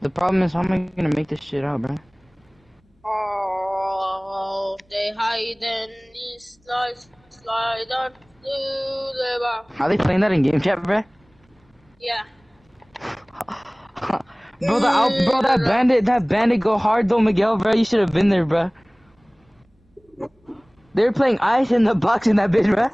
The problem is, how am I gonna make this shit out, bro? Oh, they hide in these slides, slide on through the bar. Are they playing that in game chat, bro? Yeah. bro, the out, bro, that bandit, that bandit go hard though, Miguel, bro. You should have been there, bro. They were playing ice in the box in that bitch, bro.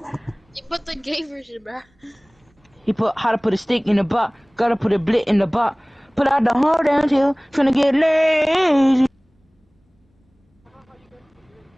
You put the gay version, bro. He put how to put a stick in the box, gotta put a blit in the box. Put out the hard down till trying to get lazy.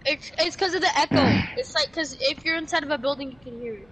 It's it's because of the echo. it's like because if you're inside of a building, you can hear it.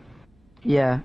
Yeah.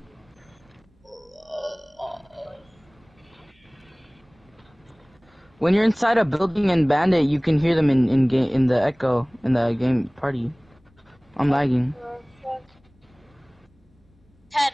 When you're inside a building in Bandit, you can hear them in in game in the echo in the game party. I'm lagging. Ten.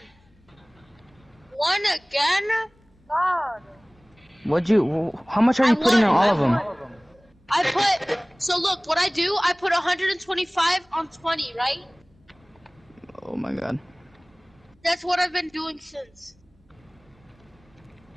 One again? God. What'd you? How much are you I putting won, on all I of them? won. I put so look what I do. I put 125 on 20, right? Oh my god. That's what I've been doing since.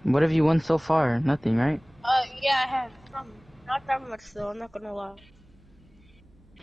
What have you won so far? Nothing, right? Uh, yeah, I have. Some. Not that much though. I'm not gonna lie.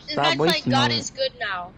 This guy's like God all is good now.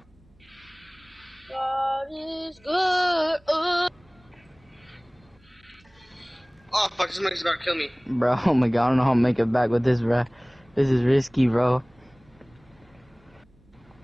God is good. Uh. Oh fuck, somebody's about to kill me. Bro, oh my god, I don't know how to make it back with this, bro. This is risky, bro.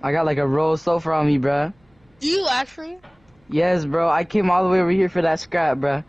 I got like a roll so far on me, bro. Do you actually? Yes, bro. I came all the way over here for that scrap, bro.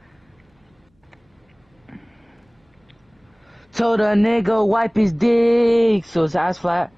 Told a nigga wipe his dick, so his ass flat.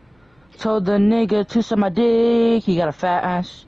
Told the nigga to suck my dick, he got a fat ass.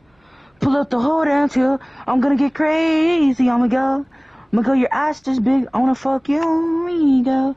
Pull up the whole damn till I'm gonna get crazy. I'ma go, Go. Your ass is big. I wanna fuck you, amigo.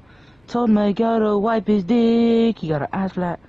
Told my girl to wipe his dick, he got a ass flat.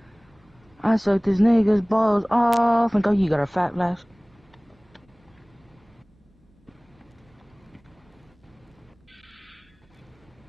I sucked this nigga's balls off and go. You got a fat ass.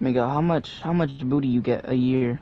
Miguel, how much how much booty you get a year?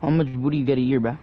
How much booty you get a year, bruh?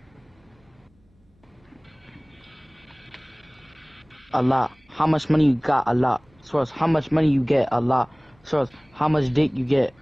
A lot. How much money you got? A lot. Source, how much money you get? A lot. Source, how much dick you get?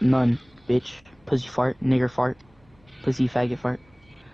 None, bitch. Pussy fart, nigger fart, pussy faggot fart.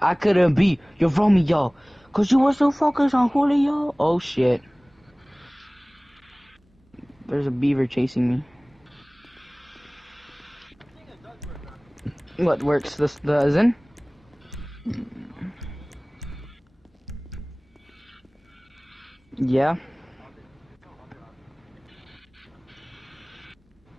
I couldn't be your Romeo, cause you were so focused on Julio. Oh shit. There's a beaver chasing me. What works? This Zen? Yeah.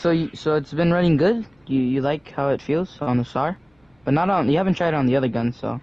So you, so it's been running good. You you like how it feels on the SAR, but not on. You haven't tried it on the other gun, so.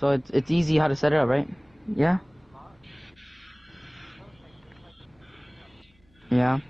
So it's it's easy how to set it up, right? Yeah. Yeah.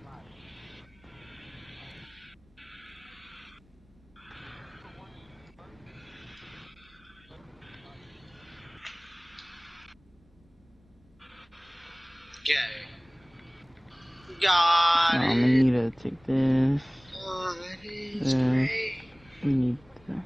Okay. God I'm gonna need to take this. God is Yeah. great. I need that.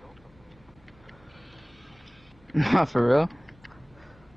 Not for real.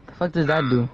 The fuck does that do?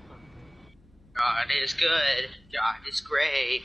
God is good. God is great.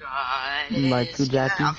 God Like is two jackies?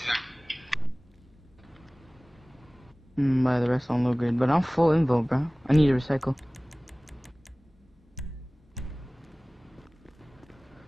Mm, By the rest on low grade, but I'm full invo, bro. I need to recycle.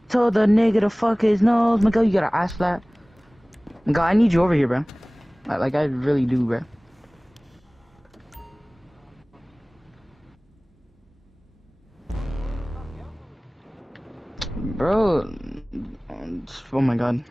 Told the nigga to fuck his nose. Miguel, you got an ass flat. Miguel, I need you over here, bro. Like, like I really do, bro. Bro, oh my god.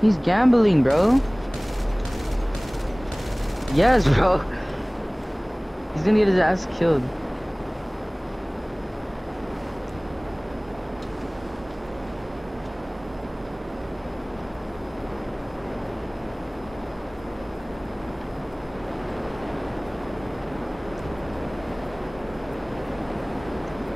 He's gambling, bro. Yes, bro. He's gonna get his ass killed.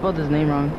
Spelled his name wrong.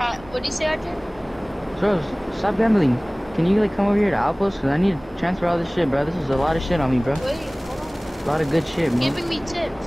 Uh, what do you say, RJ? Bro, stop gambling. Can you like come over here to Outpost? Cause I need to transfer all this shit, bro. This is a lot of shit on me, bro. Wait, hold on. A lot of good shit, bro. Giving me tips.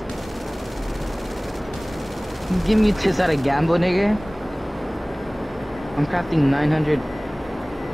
Give me this out of gamble, nigga. I'm crafting 900.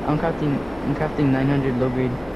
I'm crafting. I'm crafting 900 low grade.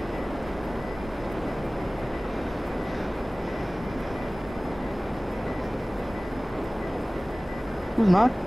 na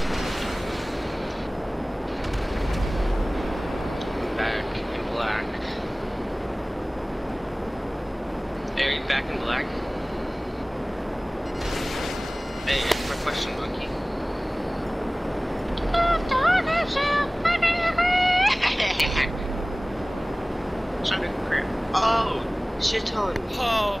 Oh, shit ton. Oh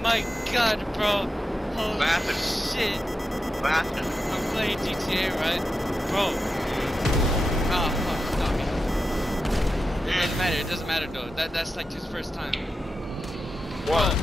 my god, bro. Holy What happened? shit. What happened? I'm playing GTA, right? Bro. Ah, fuck, stop me. It doesn't matter, it doesn't matter though. That That's like his first time. What?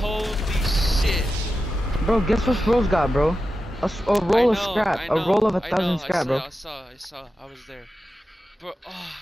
Holy shit. Bro, guess what Rose got, bro? A roll of scrap. I A know, roll of a I know, thousand I scrap, saw, bro. I saw, I saw, I was there. Bro, oh.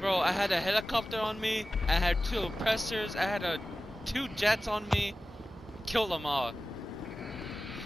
Bro, I had a helicopter on me, I had two oppressors, I had a two jets on me. Killed them all.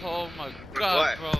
Oh my god, what? bro.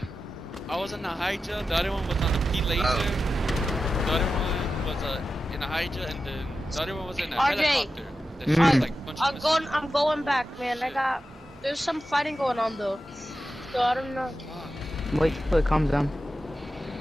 I was in a Hydra, the other one was on a P laser. Oh. The other one was uh, in a Hydra, and then the other one was in a RJ. helicopter. That Mm. shot like bunch I'm missiles. going. I'm going back, man. I got. There's some fighting going on though, so I don't know. Wait till it calms down.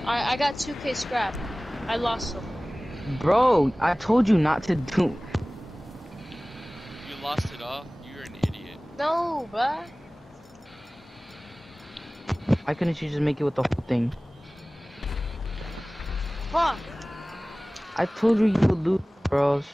I I got 2k scrap. I lost them. Bro, I told you not to do. You lost it all. You're an idiot. No, bruh. Why couldn't you just make it with the whole thing? Fuck. I told you you would lose, bros.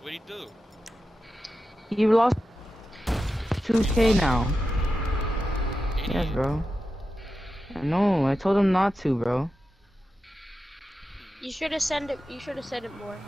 What'd he do? You lost 2k now. Yes, bro. I know. I told him not to, bro. You should have sent it. You should have said it more.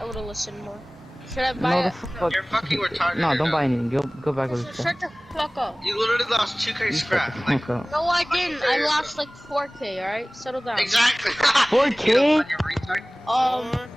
I would have listened more. Should I No, buy the it? fuck. You're fucking retarded. No, don't now. buy anything. Go, go back with Shut shut the fuck up. You literally lost 2k You scrap. Like. No, I didn't. I lost like 4k. All right, settle down. exactly. 4K? You fucking retard. Um,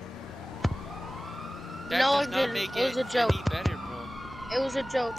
That no, does it not didn't. make It was a joke. better, bro. it was a joke.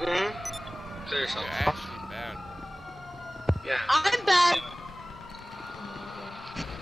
Mm-hmm. Seriously. You're actually bad. Yeah. I'm bad.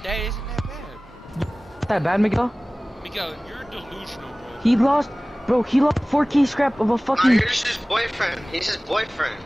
That isn't that bad. that bad, Miguel? Miguel, you're delusional, bro. He lost, bro. He lost 4k scrap of a fucking. you're just his boyfriend. He's his boyfriend.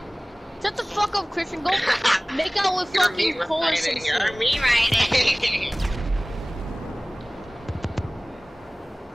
Shut the fuck up, Christian. Go make out with You're fucking me Cole or some writing. shit. You're me writing.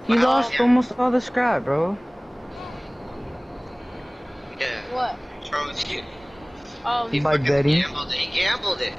He Wow. lost almost all the scrap, bro. yeah. What? What's wrong with you? Um, He By fucking betting? gambled it. He gambled it.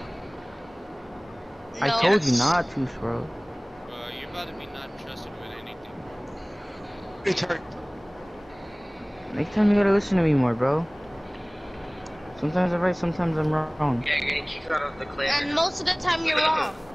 I no. told you not to, bro. Bro, you're about to be not trusted with anything, bro. Retard. Next time you gotta listen to me more, bro. Sometimes I'm right, sometimes I'm wrong. Yeah, you're getting kicked out of the clan. And most of the time you're wrong.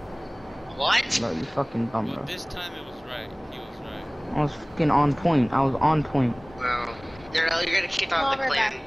What? No, you fucking dumb, Well, bro. this time it was right. He was right. I was fucking on point. I was on point. Well, you're, you're getting kicked out of the Well, clan. back.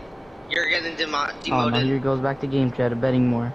You're getting demo- Oh, now demoted. here goes back to game chat, betting more.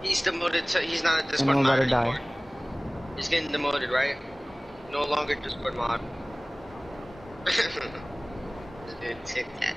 He's demoted to. He's not a Discord Someone mod better die. anymore. He's getting demoted, right? No longer Discord mod. Dude, tick that.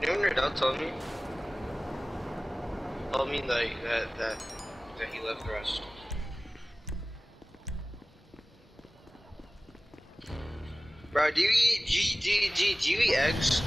You know when your dad told me? Told me that that that, that he left Rust. Bro, do you eat G, G, G, do you eat eggs?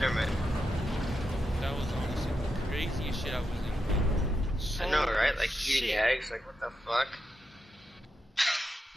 Never mind. That was honestly the craziest shit I was in. bro. So I know, right? Like shit. eating eggs, like what the fuck?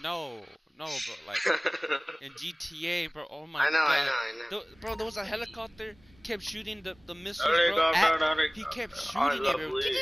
No, no, bro. Like in GTA, bro. Oh my I know, god. I know, I know. Th- bro, there was a helicopter kept shooting the the missiles, bro. at- he kept shooting it, bro. Lee.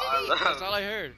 I love- That's all I heard.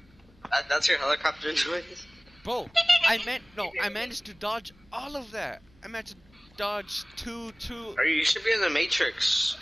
That, that's your helicopter noise? Bro, I meant no, I managed to dodge all of that. I managed to dodge two, two. Or you should be in the Matrix.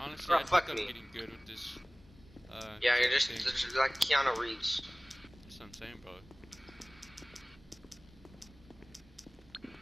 Honestly, Bro, I think fuck I'm getting good with this. Uh, Yeah, you're just, just like Keanu Reeves. That's what I'm saying, bro.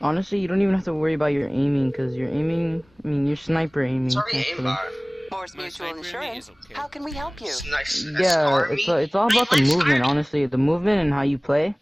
Honestly, you don't even have to worry about your aiming, because your aiming, I mean, your sniper aiming. It's already actually. aimbot. Mors My Mutual Insurance. okay. How can we help you? It's nice. Yeah, it's, it's all about the movement, honestly. The movement and how you play.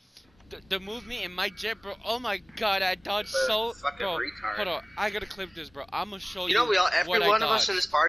The, the movement in my jet, bro. Oh my god, I dodged so. Fucking Bro, retard. hold on. I gotta clip this, bro. I'm gonna show you. You know, we all, every one of us in this party.